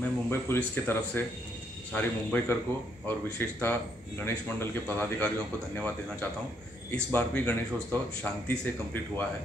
मैं मुंबई पुलिस की तरफ़ से सारे मुंबईकर को और विशेषता गणेश मंडल के पदाधिकारियों को धन्यवाद देना चाहता हूँ। इस बार भी गणेशोत्सव शांति से कंप्लीट हुआ है।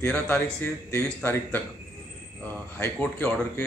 तेरह तारीख से तेईस तारीख तक हाईकोर्ट के ऑर्डर के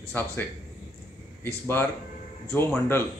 हिसाब से इस बार जो मंडल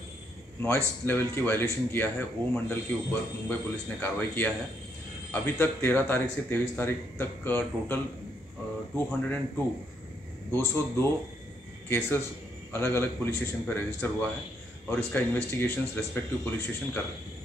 नॉइस लेवल की वायलेशन किया है, वो मंडल के ऊपर मुंबई पुलिस ने कार्रवाई किया है। अभी तक तेरह तारीख से तेईस तारीख तक total two hundred and two, दो सौ दो केसेस अलग अलग पुलिस स्टेशन पर रजिस्टर हुआ है और इसका इन्वेस्टिगेशन रेस्पेक्टिव पुलिस स्टेशन कर रहे हैं।